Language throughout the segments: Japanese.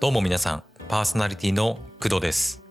どうも皆さん、パーソナリティの工藤です。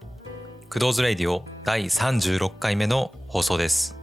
工藤ズレイディオ第36回目の放送です。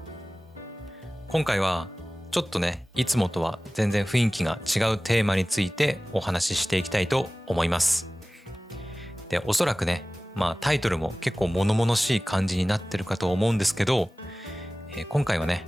今回はちょっとね、いつもとは全然雰囲気が違うテーマについてお話ししていきたいと思います。で、おそらくね、まあタイトルも結構物々しい感じになってるかと思うんですけど、えー今回はね、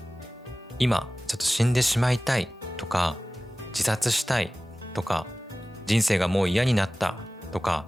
今ちょっと死んでしまいたいとか、自殺したいとか、人生がもう嫌になったとか、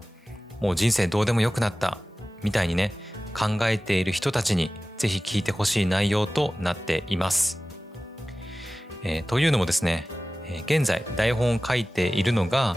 もう人生どうでもよくなったみたいにね、考えている人たちにぜひ聞いてほしい内容となっています。えーというのもですね、えー現在台本を書いているのが、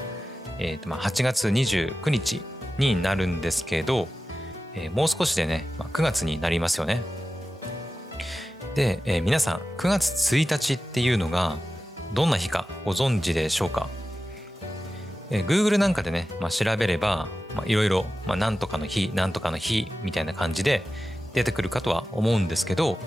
えーとまあ、8月29日になるんですけど、えーもう少しでね、まあ、9月になりますよね。で、えー皆さん9月1日っていうのがどんな日かご存知でしょうか？えー Google なんかでね、まあ、調べればいろいろまなんとかの日なんとかの日みたいな感じで出てくるかとは思うんですけど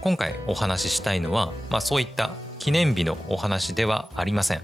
今回お話ししたいのは、まあ、そういった記念日のお話ではありません、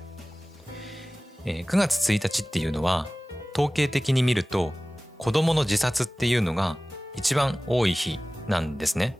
えー9月1日っていうのは統計的に見ると子どもの自殺っていうのが一番多い日なんですね、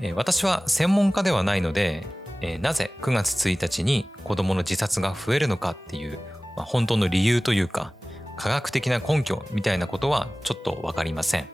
えー私は専門家ではないのでえーなぜ9月1日に子どもの自殺が増えるのかっていう、まあ、本当の理由というか科学的な根拠みたいなことはちょっと分かりません、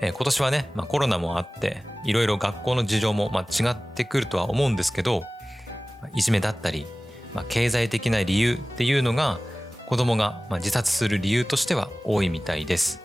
えー今年はね、まあ、コロナもあっていろいろ学校の事情もま違ってくるとは思うんですけどいじめだったり、まあ、経済的な理由っていうのが子どもがまあ自殺する理由としては多いみたいです。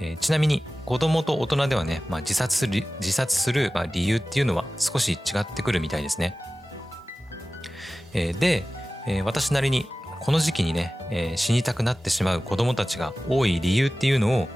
えーちなみに子供と大人ではね、まあ、自殺する自殺するまあ理由っていうのは少し違ってくるみたいですね。えーで、えー私なりにこの時期にね、えー死にたくなってしまう子供たちが多い理由っていうのを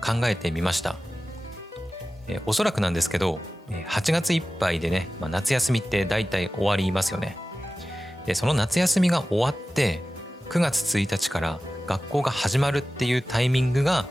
考えてみました。えーおそらくなんですけど8月いっぱいでね、まあ、夏休みって大体終わりますよね。でその夏休みが終わって9月1日から学校が始まるっていうタイミングが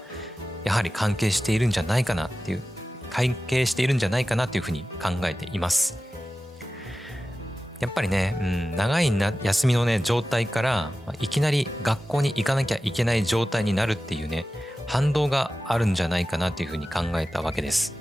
やはり関係しているんじゃないかなっていう関係しているんじゃないかなっていうふうに考えています。やっぱりね、うん、長いな休みのね状態からいきなり学校に行かなきゃいけない状態になるっていうね反動があるんじゃないかなっていうふうに考えたわけです。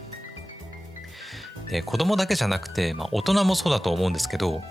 で子供だけじゃなくて、まあ、大人もそうだと思うんですけど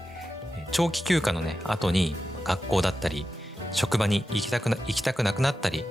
長期休暇のね後に学校だったり職場に行きたくな行きたくなくなったり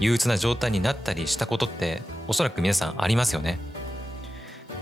憂鬱な状態になったりしたことっておそらく皆さんありますよね。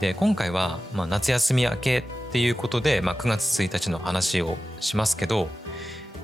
で今回は、まあ、夏休み明けっていうことで、まあ、9月1日の話をしますけど、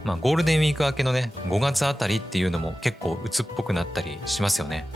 まあ、ゴールデンウィーク明けのね5月あたりっていうのも結構鬱っぽくなったりしますよね。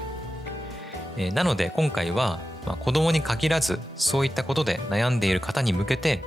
えーなので今回は、まあ、子供に限らずそういったことで悩んでいる方に向けて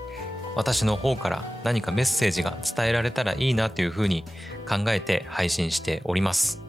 私の方から何かメッセージが伝えられたらいいなというふうに考えて配信しております。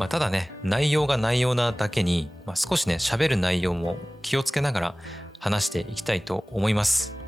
まあ、ただね内容が内容なだけに、まあ、少しね喋る内容も気をつけながら話していきたいと思います。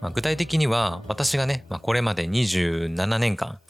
まあ、具体的には私がね、まあ、これまで27年間、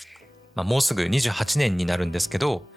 まあ、もうすぐ28年になるんですけど、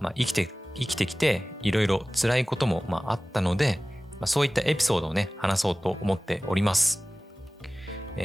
まあ、生きて生きてきていろいろ辛いこともまああったので、まあ、そういったエピソードをね話そうと思っております。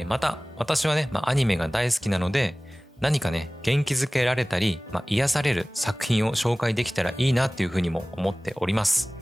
また私はね、まあ、アニメが大好きなので何かね元気づけられたり、まあ、癒される作品を紹介できたらいいなっていうふうにも思っております。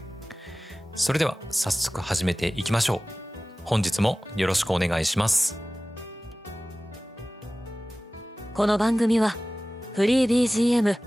それでは早速始めていきましょう。本日もよろしくお願いします。この番組はフリー BGM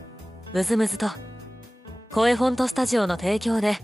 ムズムズと声フォントスタジオの提供で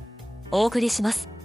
お送りします。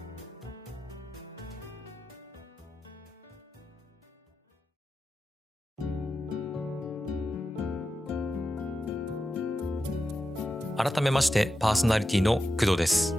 改めましてパーソナリティの工藤です。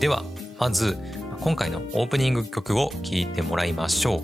ではまず今回のオープニング曲を聴いてもらいましょう。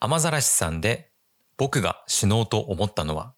雨ざらしさんで僕が死のうと思ったのは？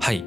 はい。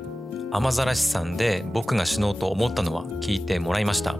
雨ざらしさんで僕が死のうと思ったのは？聞いてもらいました。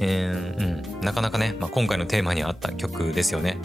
えーうん、なかなかね、まあ、今回のテーマに合った曲ですよね。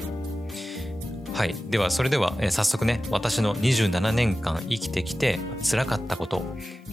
はい、ではそれでは、え早速ね私の27年間生きてきて辛かったこと、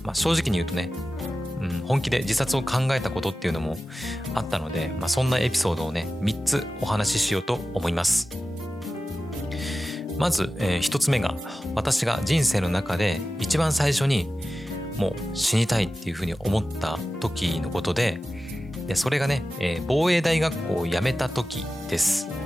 まあ、正直に言うとね、うん、本気で自殺を考えたことっていうのもあったので、まあ、そんなエピソードをね3つお話ししようと思います。まず、えー、1つ目が私が人生の中で一番最初にもう死にたいっていうふうに思った時のことででそれがね、えー、防衛大学校を辞めた時です。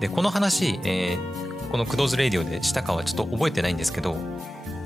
でこの話、えー、この「クドーズレディオ」でしたかはちょっと覚えてないんですけど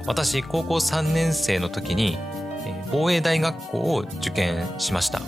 私高校3年生の時に防衛大学校を受験しました。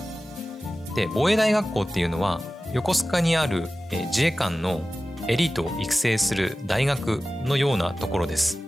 で防衛大学校っていうのは横須賀にある自衛官のエリートを育成する大学のようなところです。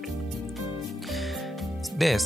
で、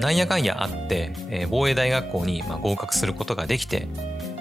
なんやかんやあって、防衛大学校に合格することができて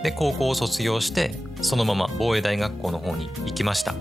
で高校を卒業してそのまま防衛大学校の方に行きました。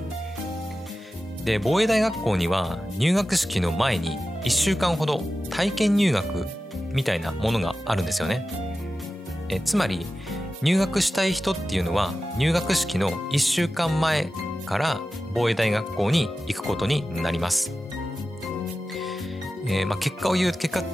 で防衛大学校には入学式の前に1週間ほど体験入学みたいなものがあるんですよね。えつまり入学したい人っていうのは入学式の1週間前から防衛大学校に行くことになります、えー、まあ、結果を言う結果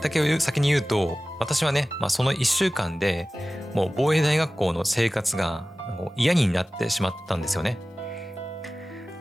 だけを先に言うと私はね、まあ、その1週間でもう防衛大学校の生活が嫌になってしまったんですよね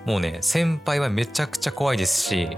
もうね先輩はめちゃくちゃ怖いですし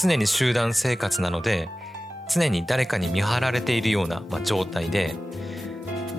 常に集団生活なので常に誰かに見張られているような、まあ、状態で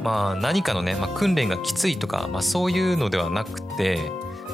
まあ何かのね、まあ、訓練がきついとか、まあ、そういうのではなくて、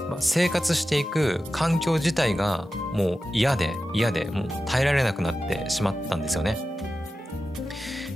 まあ、生活していく環境自体がもう嫌で嫌でもう耐えられなくなってしまったんですよね。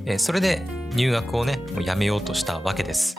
えー、それで入学をねもうやめようとしたわけです。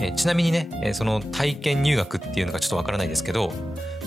え、ちなみにね、え、その体験入学っていうのがちょっとわからないですけど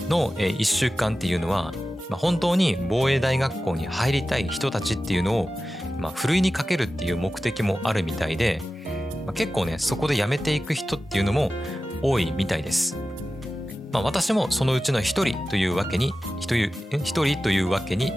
の、え、1週間っていうのはま、本当に防衛大学校に入りたい人たちっていうのを、まあ、ふるいにかけるっていう目的もあるみたいで、ま、結構ねそこで辞めていく人っていうのも多いみたいです。まあ、私もそのうちの一人というわけに一人というわけに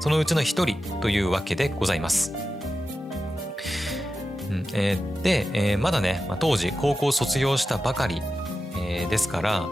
そのうちの一人というわけでございます。うんえー、で、えー、まだね、まあ、当時高校卒業したばかり、えー、ですから、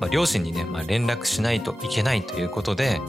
まあ、両親にね、まあ、連絡しないといけないということで、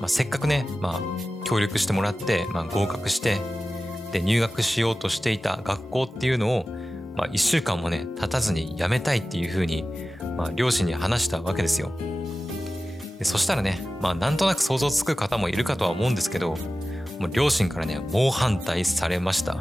まあ、せっかくね、まあ、協力してもらって、まあ、合格してで入学しようとしていた学校っていうのを、まあ、1週間もね経たずに辞めたいっていうふうに、まあ、両親に話したわけですよ。でそしたらね、まあ、なんとなく想像つく方もいるかとは思うんですけどもう両親からね猛反対されました。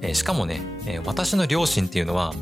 えー、しかもね、えー、私の両親っていうのは、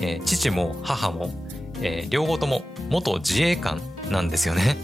えー、父も母もえー、両方とも元自衛官なんですよね。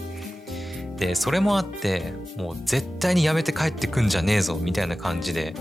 でそれもあってもう絶対にやめて帰ってくんじゃねえぞみたいな感じで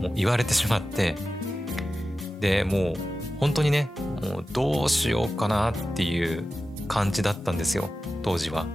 もう言われてしまってでもう本当にねもうどうしようかなっていう感じだったんですよ当時は。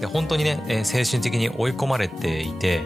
で本当にね、え精神的に追い込まれていて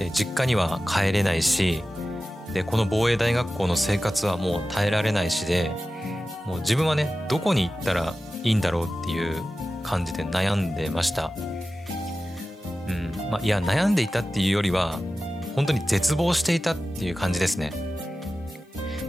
で実家には帰れないしでこの防衛大学校の生活はもう耐えられないしでもう自分はねどこに行ったらいいんだろうっていう感じで悩んでました。うんまあ、いや悩んでいたっていうよりは本当に絶望していたっていう感じですね。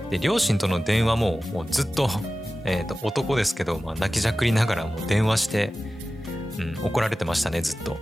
で両親との電話ももうずっと, えと男ですけど、まあ、泣きじゃくりながらも電話して、うん、怒られてましたねずっと。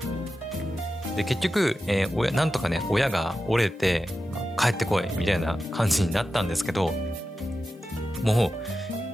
で結局、えー、親なんとかね親が折れて帰ってこいみたいな感じになったんですけども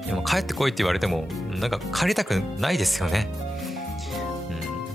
うでも帰ってこいって言われてもなんか帰りたくないですよね。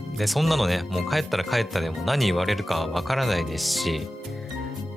うん、でそんなのねもう帰ったら帰ったでも何言われるかわからないですし、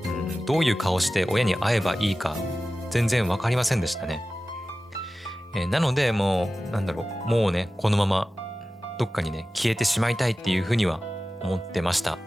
うん、どういう顔して親に会えばいいか全然分かりませんでしたね。えー、なのでもうなんだろうもうねこのままどっかにね消えてしまいたいっていうふうには思ってました。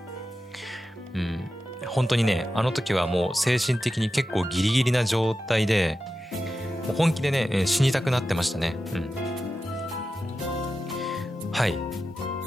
うん、本当にねあの時はもう精神的に結構ギリギリな状態でもう本気でね、死にたくなってましたね。うん。はい。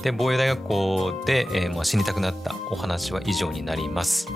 で、防衛大学校で、えー、まあ、死にたくなったお話は以上になります。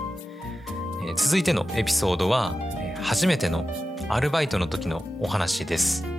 えー、続いてのエピソードは、え、初めてのアルバイトの時のお話です。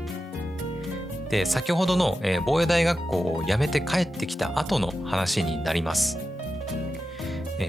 で、先ほどの、防衛大学校を辞めて帰ってきた後の話になります。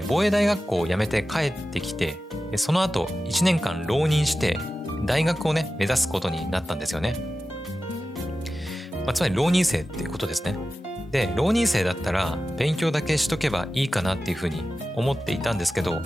防衛大学校を辞めて帰ってきて、その後1年間浪人して大学をね目指すことになったんですよね、まあ、つまり浪人生っていうことですねで浪人生だったら勉強だけしとけばいいかなっていうふうに思っていたんですけど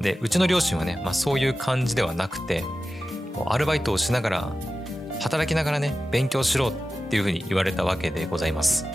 でうちの両親はね、まあ、そういう感じではなくてアルバイトをしながら働きながらね勉強しろっていうふうに言われたわけでございます。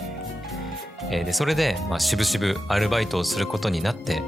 でそれで、まあ、しぶしぶアルバイトをすることになって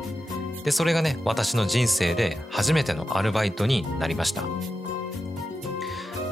でそれがね私の人生で初めてのアルバイトになりました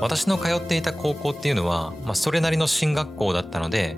私の通っていた高校っていうのは、まあ、それなりの進学校だったので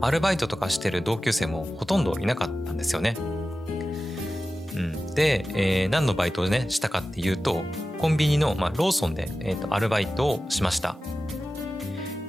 アルバイトとかしてる同級生もほとんどいなかったんですよね。うん、で、えー、何のバイトをねしたかっていうとコンビニの、まあ、ローソンで、えーと、アルバイトをしました。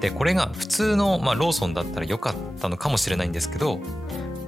でこれが普通の、まあ、ローソンだったらよかったのかもしれないんですけど、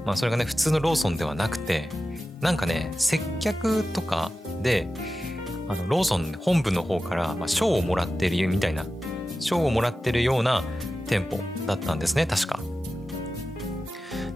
まあ、それがね普通のローソンではなくてなんかね接客とかであのローソン本部の方から、まあ、賞をもらってるみたいな賞をもらってるような店舗だったんですね確か。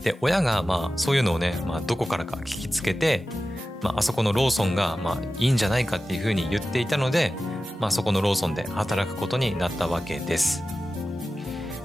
で親がまあそういうのをね、まあ、どこからか聞きつけて、まあ、あそこのローソンがまあいいんじゃないかっていうふうに言っていたので、まあ、そこのローソンで働くことになったわけです。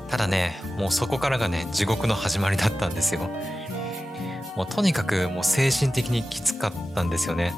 ただねもうそこからがね地獄の始まりだったんですよ。もうとにかくもう精神的にきつかったんですよね。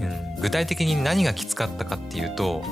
うん、具体的に何がきつかったかっていうと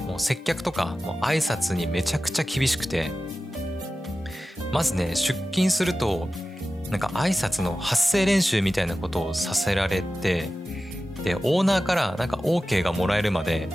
もう接客とかもう挨拶にめちゃくちゃ厳しくてまずね出勤するとなんか挨拶の発声練習みたいなことをさせられてでオーナーからなんか OK がもらえるまで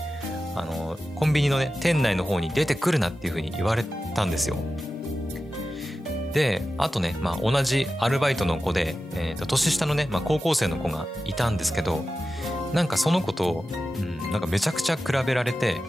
あのコンビニのね店内の方に出てくるなっていうふうに言われたんですよ。であとね、まあ、同じアルバイトの子で、えー、と年下のね、まあ、高校生の子がいたんですけどなんかその子と、うん、なんかめちゃくちゃ比べられて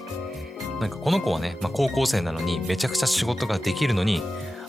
なんかこの子はね、まあ、高校生なのにめちゃくちゃ仕事ができるのに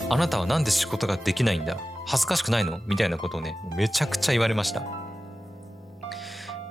あなたはなんで仕事ができないんだ？恥ずかしくないの？みたいなことをねめちゃくちゃ言われました。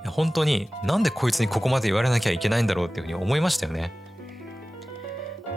本当になんでこいつにここまで言われなきゃいけないんだろうっていうふうに思いましたよね。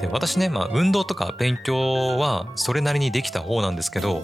で私ね、まあ、運動とか勉強はそれなりにできた方なんですけど、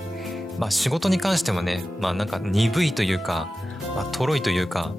まあ、仕事に関してはね、まあ、なんか鈍いというか、まあ、とろいというか、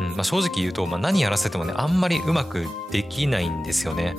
うんまあ、正直言うと、まあ、何やらせてもねあんまりうまくできないんですよね。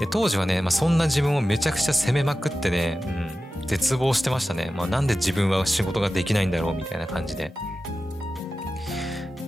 で当時はね、まあ、そんな自分をめちゃくちゃ責めまくってね、うん、絶望してましたね、まあ、なんで自分は仕事ができないんだろうみたいな感じで。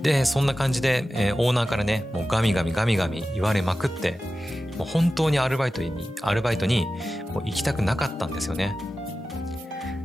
でそんな感じで、えー、オーナーからねもうガミガミガミガミ言われまくってもう本当にアルバイトにアルバイトにもう行きたくなかったんですよね。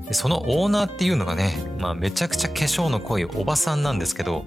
でそのオーナーっていうのがね、まあ、めちゃくちゃ化粧の濃いおばさんなんですけど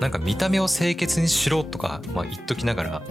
なんか見た目を清潔にしろとか、まあ、言っときながら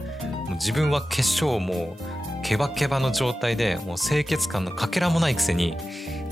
もう自分は化粧もうケバケバの状態でもう清潔感のかけらもないくせに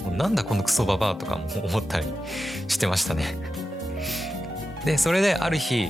もうなんだこのクソババアとかも思ったり してましたね。でそれである日、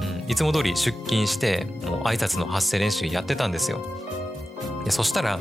うん、いつも通り出勤してもう挨拶の発声練習やってたんですよ。でそしたら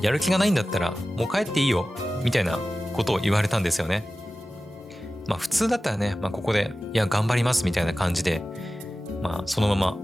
やる気がないんだったらもう帰っていいよみたいなことを言われたんですよね。まあ普通だったらね、まあ、ここで「いや頑張ります」みたいな感じでまあそのまま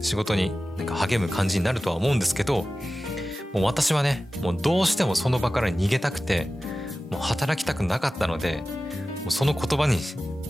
仕事になんか励む感じになるとは思うんですけどもう私はねもうどうしてもその場から逃げたくてもう働きたくなかったのでもうその言葉に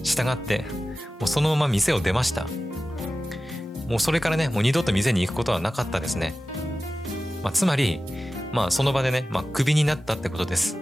従ってもうそのまま店を出ました。もうそれからねもう二度と店に行くことはなかったですね、まあ、つまりまあその場でね、まあ、クビになったってことです。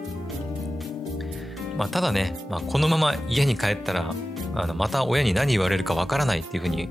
まあ、ただね、まあ、このまま家に帰ったらあのまた親に何言われるかわからないっていうふうに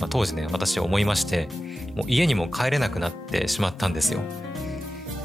まあ、当時ね私は思いましてもう家にも帰れなくなってしまったんですよ。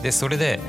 でそれで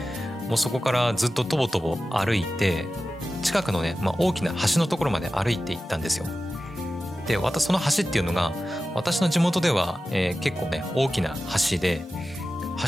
もうそこからずっととぼとぼ歩いて近くのね、まあ、大きな橋のところまで歩いて行ったんですよ。で私その橋っていうのが私の地元では、えー、結構ね大きな橋で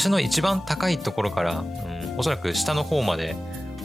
橋の一番高いところから、うん、おそらく下の方まで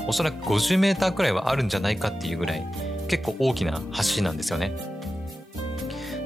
おそらく50メーターくらいはあるんじゃないかっていうぐらい結構大きな橋なんですよね。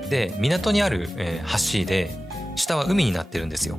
で港にある、えー、橋で下は海になってるんですよ。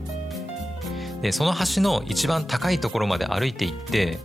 でその橋の一番高いところまで歩いていって、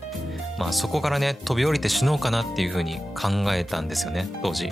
まあ、そこからね飛び降りて死のうかなっていうふうに考えたんですよね当時。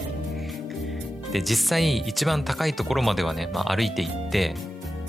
で実際一番高いところまではね、まあ、歩いていって、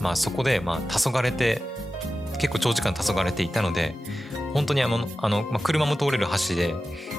まあ、そこでまあ黄昏れて結構長時間黄昏れていたので本当にあのあの、まあ、車も通れる橋で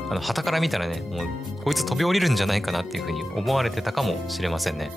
あの旗から見たらねもうこいつ飛び降りるんじゃないかなっていうふうに思われてたかもしれませんね。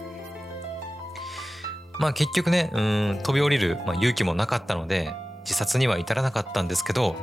まあ結局ねうん飛び降りる、まあ、勇気もなかったので自殺には至らなかったんですけど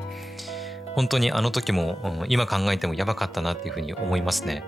本当にあの時も、うん、今考えてもやばかったなっていうふうに思いますね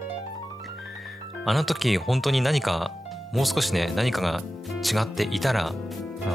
あの時本当に何かもう少しね何かが違っていたら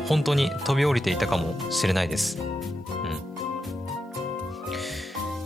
本当に飛び降りていたかもしれないです、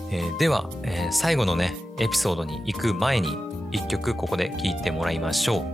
えー、では、えー、最後のねエピソードに行く前に一曲ここで聴いてもらいましょう。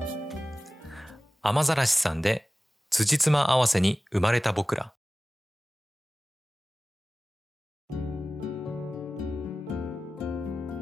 雨ざらしさんで辻褄合わせに生まれた僕ら。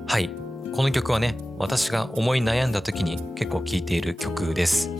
はい。この曲はね私が思い悩んだ時に結構聴いている曲です。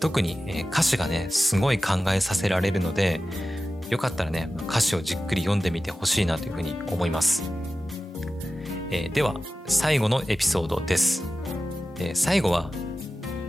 特に歌詞がねすごい考えさせられるのでよかったらね歌詞をじっくり読んでみてほしいなというふうに思います、えー、では最後のエピソードです、えー、最後は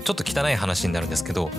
ちょっと汚い話になるんですけど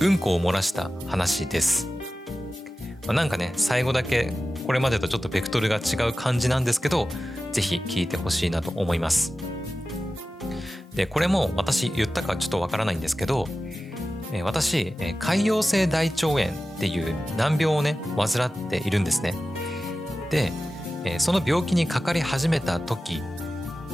うんこを漏らした話です、まあ、なんかね最後だけこれまでとちょっとベクトルが違う感じなんですけど是非聞いてほしいなと思います。でこれも私言ったかちょっとわからないんですけど私潰瘍性大腸炎っていう難病をね患っているんですね。でその病気にかかり始めた時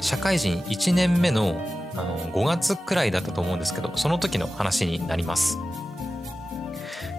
社会人1年目のあの5月くらいだったと思うんですけどその時の話になります。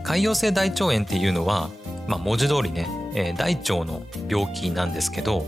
潰瘍性大腸炎っていうのは、まあ、文字通りね、え、大腸の病気なんですけど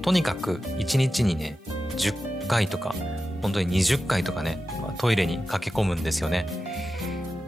とにかく1日にね10回とか本当に20回とかね、まあ、トイレに駆け込むんですよね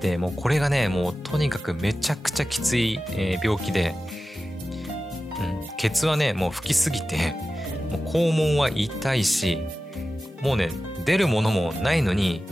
でもうこれがねもうとにかくめちゃくちゃきつい、えー、病気で、うん、ケツはねもう吹きすぎて もう肛門は痛いしもうね出るものもないのに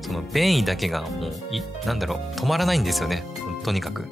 その便意だけがもういなんだろう止まらないんですよねとにかく。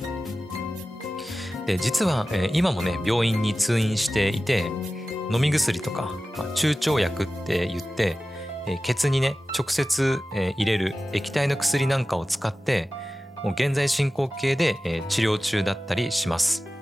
で実は、えー、今もね病院に通院していて飲み薬とか、まあ、中腸薬って言って、え、ケツにね直接、え、入れる液体の薬なんかを使ってもう現在進行形で、え、治療中だったりします。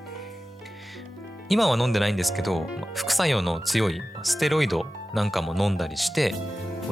今は飲んでないんですけど副作用の強いステロイドなんかも飲んだりして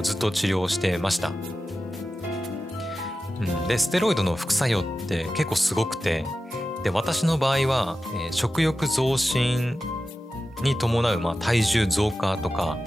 ずっと治療してました、うん、でステロイドの副作用って結構すごくてで私の場合は、え、食欲増進に伴う、まあ、体重増加とか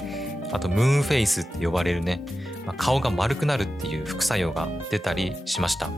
あとムーンフェイスって呼ばれるね、まあ、顔が丸くなるっていう副作用が出たりしました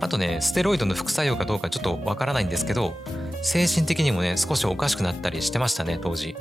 あとねステロイドの副作用かどうかちょっとわからないんですけど精神的にもね少しおかしくなったりしてましたね当時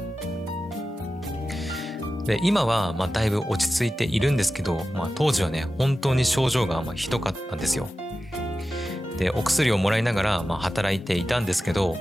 で今はまあだいぶ落ち着いているんですけど、まあ、当時はね本当に症状がまあひどかったんですよ。でお薬をもらいながらまあ働いていたんですけど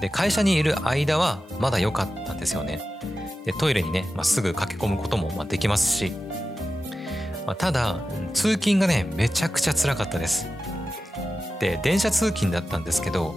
で会社にいる間はまだ良かったんですよね。でトイレにね、まあ、すぐ駆け込むこともまあできますし、まあ、ただ通勤がねめちゃくちゃ辛かったです。で電車通勤だったんですけど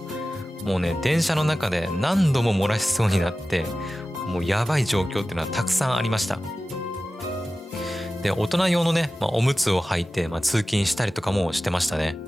もうね電車の中で何度も漏らしそうになってもうやばい状況っていうのはたくさんありました。で大人用のね、まあ、おむつを履いて、まあ、通勤したりとかもしてましたね。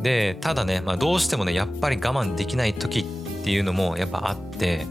でただね、まあ、どうしてもねやっぱり我慢できない時っていうのもやっぱあって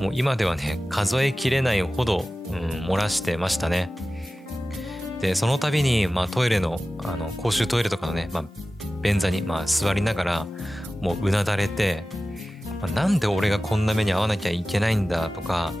もう今ではね数えきれないほど、うん、漏らしてましたねでその度に、まあ、トイレのあの公衆トイレとかのね、まあ、便座に、まあ、座りながらもううなだれてまあ、なんで俺がこんな目に遭わなきゃいけないんだとか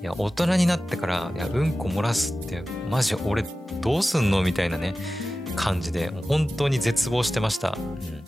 いや大人になってからいやうんこ漏らすってマジ俺どうすんのみたいなね感じで本当に絶望してました。うん、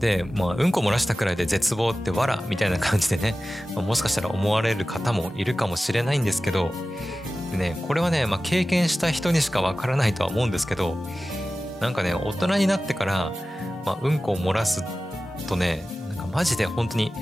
でまあうんこ漏らしたくらいで絶望ってわらみたいな感じでね、まあ、もしかしたら思われる方もいるかもしれないんですけどねこれはね、まあ、経験した人にしかわからないとは思うんですけどなんかね大人になってから、まあ、うんこを漏らすとねなんかマジで本当に、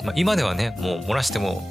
うんまあ、今ではねもう漏らしても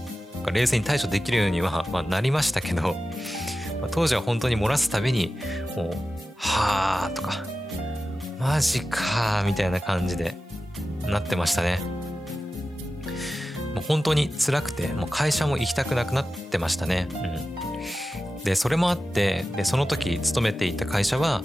冷静に対処できるようには、まあ、なりましたけど、まあ、当時は本当に漏らすたびにもう「はあ」とか「マジか」みたいな感じでなってましたね。もう本当に辛くてもう会社も行きたくなくなってましたね。うん、でそれもあってでその時勤めていた会社は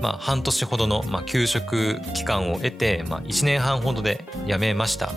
まあ、半年ほどの、まあ、休職期間を得て、まあ、1年半ほどで辞めました。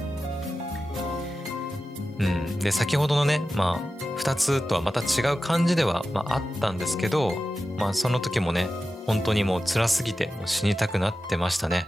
うん、で先ほどのね、まあ、2つとはまた違う感じでは、まあ、あったんですけど、まあ、その時もね本当にもう辛すぎて死にたくなってましたね。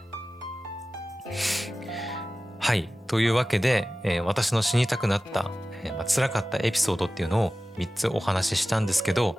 はい。というわけで、えー、私の死にたくなった、えーまあ、辛かったエピソードっていうのを3つお話ししたんですけど、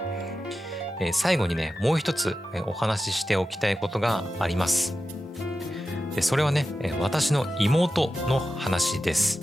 えー、最後にね、もう一つ、え、お話ししておきたいことがあります。でそれはね、え、私の妹の話です。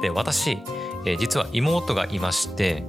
で、私、えー、実は妹がいまして、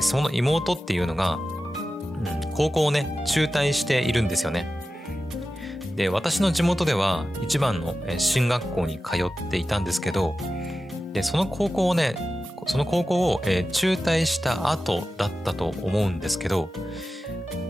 その妹っていうのが、高校をね、中退しているんですよね。で、私の地元では一番の進学校に通っていたんですけど、で、その高校をね、その高校を、え、中退した後だったと思うんですけど、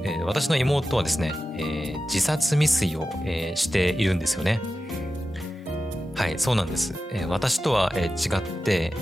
え、私の妹はですね、え、自殺未遂を、え、しているんですよね。はい、そうなんです。え、私とは、え、違って、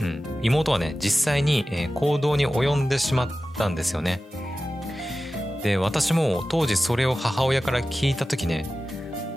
うん、妹はね、実際に、え、行動に及んでしまったんですよね。で、私も当時それを母親から聞いた時ね、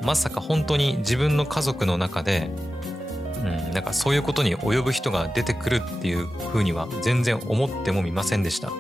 まさか本当に自分の家族の中でうん、なんかそういうことに及ぶ人が出てくるっていうふうには全然思ってもみませんでした。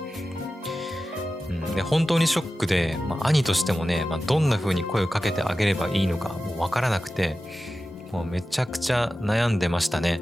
うん、で本当にショックで、まあ、兄としてもね、まあ、どんな風に声をかけてあげればいいのかもう分からなくてもうめちゃくちゃ悩んでましたね。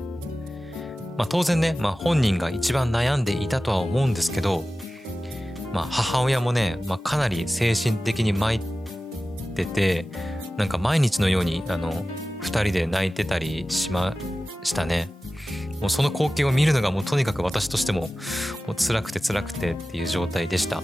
まあ、当然ね、まあ、本人が一番悩んでいたとは思うんですけど、まあ、母親もね、まあ、かなり精神的に参っててなんか毎日のようにあの2人で泣いてたりしましたね。もうその光景を見るのがもうとにかく私としてももう辛くて辛くてっていう状態でした。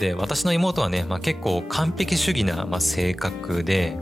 で私の妹はね、まあ、結構完璧主義な、まあ、性格で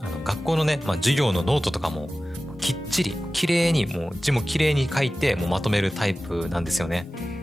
あの学校のね、まあ、授業のノートとかもきっちり綺麗にもう字も綺麗に書いてもうまとめるタイプなんですよね。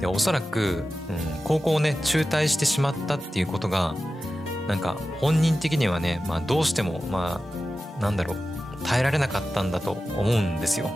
でおそらく、うん、高校をね中退してしまったっていうことがなんか本人的にはね、まあ、どうしてもまあなんだろう耐えられなかったんだと思うんですよ。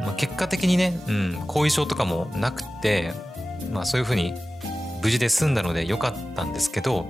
まあ、結果的にね、うん、後遺症とかもなくて、まあ、そういうふうに無事で済んだので良かったんですけど、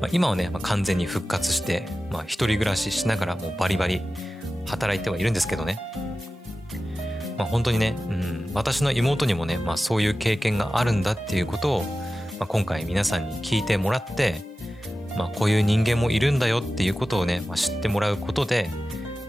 まあ、今はね、まあ、完全に復活して、まあ、一人暮らししながらもうバリバリ働いてはいるんですけどね、まあ、本当にね、うん、私の妹にもね、まあ、そういう経験があるんだっていうことをまあ、今回皆さんに聞いてもらって、まあ、こういう人間もいるんだよっていうことをね、まあ、知ってもらうことで、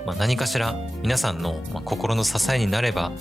まあ、何かしら皆さんの心の支えになれば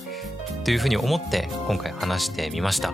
というふうに思って今回話してみました。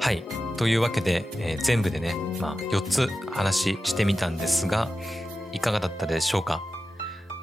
はいというわけで、えー、全部でね、まあ、4つ話してみたんですがいかがだったでしょうか、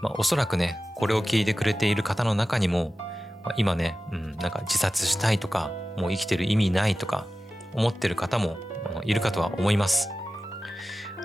まあ、おそらくねこれを聞いてくれている方の中にも、まあ、今ね、うん、なんか自殺したいとかもう生きてる意味ないとか思ってる方もいるかとは思います。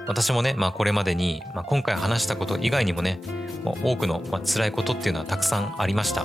私もね、まあ、これまでに、まあ、今回話したこと以外にもね多くの、まあ、辛いことっていうのはたくさんありました。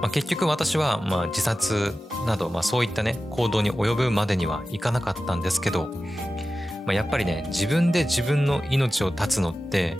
まあ、結局私は、まあ、自殺など、まあ、そういったね行動に及ぶまでにはいかなかったんですけど、まあ、やっぱりね自分で自分の命を絶つのって、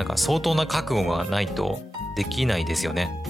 なんか相当な覚悟がないとできないですよね。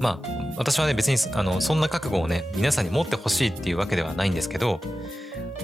まあ私はね別にあのそんな覚悟をね皆さんに持ってほしいっていうわけではないんですけど、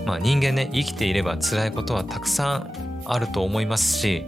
まあ、人間ね生きていれば辛いことはたくさんあると思いますし、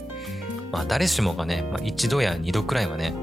まあ、誰しもがね、まあ、一度や二度くらいはね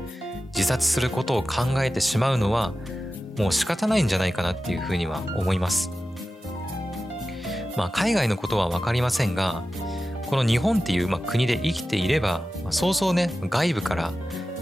自殺することを考えてしまうのはもう仕方ないんじゃないかなっていうふうには思います。まあ、海外のことは分かりませんがこの日本っていう、まあ、国で生きていれば、まあ、そうそうね外部から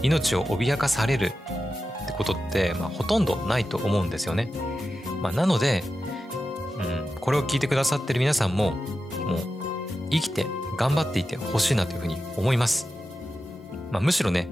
命を脅かされるってことって、まあ、ほとんどないと思うんですよね。まあ、なので、うん、これを聞いてくださってる皆さんももう生きて頑張っていてほしいなというふうに思います。まあ、むしろね、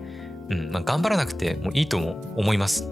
うんまあ、頑張らなくてもいいとも思います。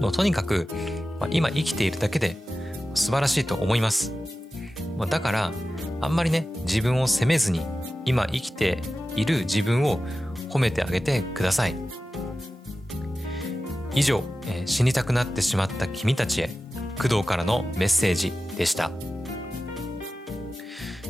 もうとにかく、まあ、今生きているだけで素晴らしいと思います。まあ、だからあんまりね自分を責めずに今生きている自分を褒めてあげてください。以上、えー、死にたくなってしまった君たちへ工藤からのメッセージでした。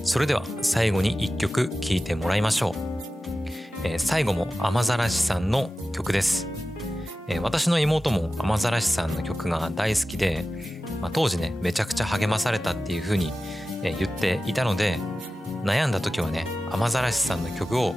それでは最後に一曲聴いてもらいましょう、えー、最後も雨ざらしさんの曲です、えー、私の妹も雨ざらしさんの曲が大好きで、まあ、当時ねめちゃくちゃ励まされたっていう風に、言っていたので悩んだ時はね雨ざらしさんの曲を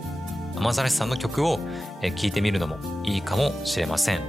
雨ざらしさんの曲を聴いてみるのもいいかもしれません。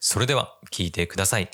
それでは聞いてください。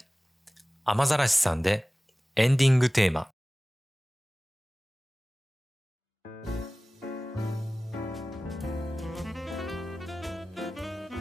雨ざらしさんでエンディングテーマ。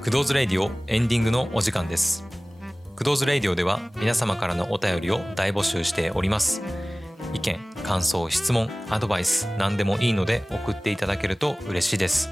クドーズレイディオエンディングのお時間です。クドーズレイディオでは皆様からのお便りを大募集しております。意見、感想、質問、アドバイス、何でもいいので送っていただけると嬉しいです。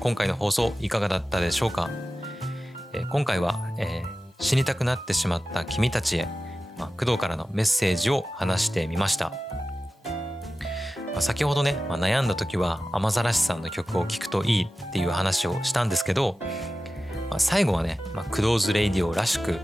今回の放送いかがだったでしょうか、え今回は、えー死にたくなってしまった君たちへ、まあ、工藤からのメッセージを話してみました。まあ先ほどね、まあ悩んだ時は雨ざらしさんの曲を聴くといいっていう話をしたんですけど、まあ最後はね、まあ、クドーズレイディオらしく、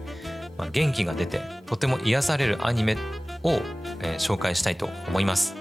まあ、元気が出てとても癒されるアニメを、えー紹介したいと思います。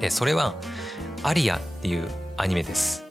でそれは「アリア」っていうアニメです。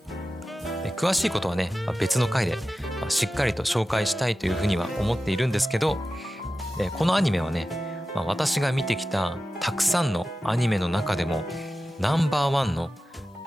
で詳しいことはねまあ別の回で、まあしっかりと紹介したいというふうには思っているんですけどえーこのアニメはね、まあ、私が見てきたたくさんのアニメの中でもナンバーワンの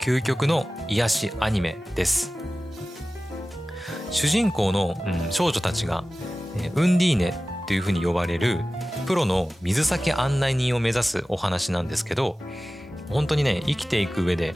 究極の癒しアニメです。主人公の、うん少女たちが、えーウンディーネというふうに呼ばれるプロの水先案内人を目指すお話なんですけど本当にね生きていく上で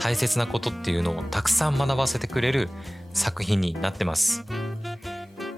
大切なことっていうのをたくさん学ばせてくれる作品になってます。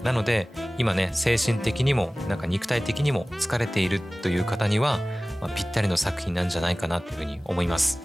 なので今ね精神的にもなんか肉体的にも疲れているという方には、まあ、ぴったりの作品なんじゃないかなというふうに思います。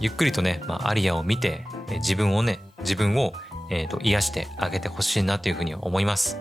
ゆっくりとね、まあ、アリアを見て自分をね自分を、えーと癒してあげてほしいなというふうに思います。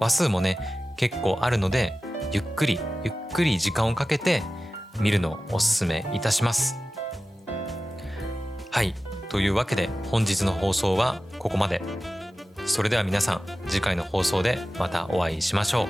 話数もね結構あるのでゆっくりゆっくり時間をかけて見るのをおすすめいたします。はいというわけで本日の放送はここまで。それでは皆さん次回の放送でまたお会いしましょ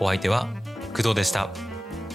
う。お相手は工藤でした。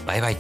バイバイ。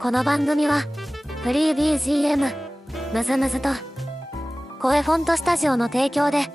この番組はフリー BGM ムズムズと声フォントスタジオの提供で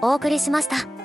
お送りしました。